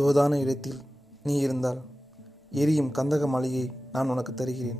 தோதான இடத்தில் நீ இருந்தால் எரியும் கந்தக மாளிகை நான் உனக்கு தருகிறேன்.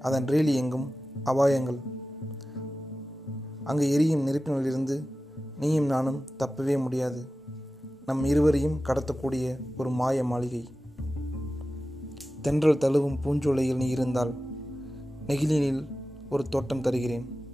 அதன் ரேலி எங்கும்? அபாயங்கள். அங்கு எரியும் நெருப்பினிலிருந்து நீயும் நானும் தப்பவே முடியாது. நம் இருவரையும் கடத்தக்கூடிய ஒரு மாய மாளிகை. தென்றல் தழுவும் பூஞ்சோலையில் நீ இருந்தால் நெகிழினில் ஒரு தோட்டம் தருகிறேன்.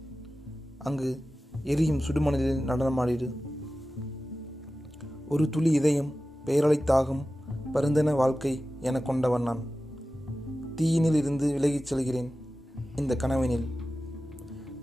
அங்கு எரியும் சுடுமணலில் நடனமாடிடு. ஒரு துளி இதயம் பெயரலை தாகம் பருந்தன வாழ்க்கை என கொண்டவன் நான். தீயினில் இருந்து விலகிச் செல்கிறேன் இந்த கனவினில்.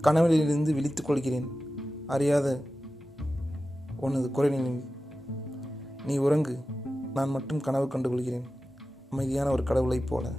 கனவிலிருந்து விழித்துக் கொள்கிறேன் அறியாத உனது குறைநிலில் நீ உறங்கு நான் மட்டும் கனவு கண்டுகொள்கிறேன் அமைதியான ஒரு கடவுளைப் போல.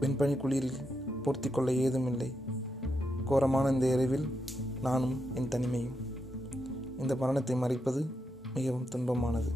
வெண்பனி குளிரில் பூர்த்தி கொள்ள ஏதுமில்லை கோரமான இந்த இரவில் நானும் என் தனிமையும். இந்த மரணத்தை மறைப்பது மிகவும் துன்பமானது.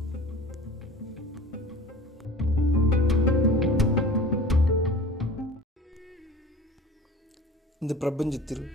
இந்த பிரபஞ்சத்தில்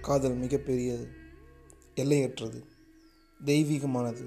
காதல் மிகப்பெரியது எல்லையற்றது தெய்வீகமானது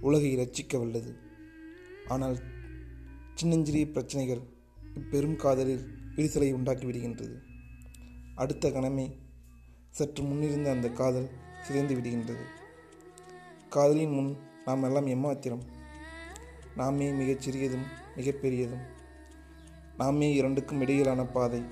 உலகை ரட்சிக்க வல்லது ஆனால் சின்னஞ்சிறிய பிரச்சனைகள் இப்பெரும் காதலில் விரிசலை உண்டாக்கிவிடுகின்றது அடுத்த கணமே சற்று முன்னிருந்த அந்த காதல் சிதைந்து விடுகின்றது. காதலின் முன் நாம் எல்லாம் எம்மாத்திரம்? நாமே மிகச் சிறியதும் மிகப்பெரியதும். நாமே இரண்டுக்கும் இடையிலான பாதை.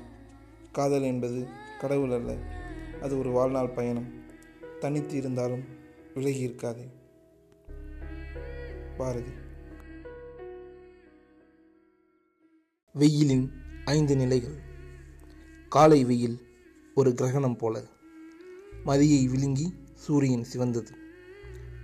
காதல் என்பது கடவுள் அல்ல அது ஒரு வாழ்நாள் பயணம். தனித்து இருந்தாலும் விலகி இருக்காதே. பாரதி. வெயிலின் ஐந்து நிலைகள். காலை வெயில் ஒரு கிரகணம் போல. மதியை விழுங்கி சூரியன் சிவந்தது.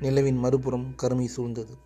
நிலவின் மறுபுறம் கருமை சூழ்ந்தது.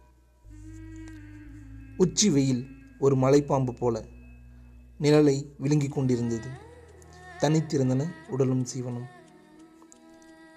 உச்சி வெயில் ஒரு மலைப்பாம்பு போல. நிழலை விழுங்கிக் கொண்டிருந்தது. தனித்திருந்தன உடலும் சீவனும்.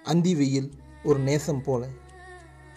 அந்தி வெயில் ஒரு நேசம் போல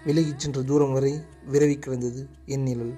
விலகிச் சென்ற தூரம் வரை விரவி கிடந்தது என் நிழல்.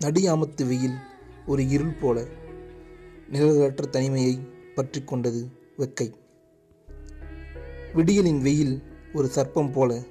நடியாமத்து வெயில் ஒரு இருள் போல நிழலற்ற தனிமையை பற்றி கொண்டது வெக்கை. விடியலின் வெயில் ஒரு சர்ப்பம் போல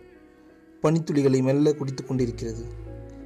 பனித்துளிகளை மெல்ல குடித்து கொண்டிருக்கிறது.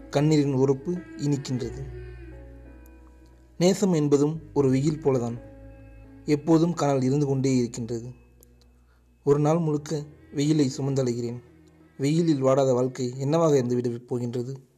கண்ணீரின் உறுப்பு இனிக்கின்றது. நேசம் என்பதும் ஒரு வெயில் போலதான். எப்போதும் கனல் இருந்து கொண்டே இருக்கின்றது. ஒரு நாள் முழுக்க வெயிலை சுமந்தலைகிறேன். வெயிலில் வாடாத வாழ்க்கை என்னவாக இருந்துவிட போகின்றது?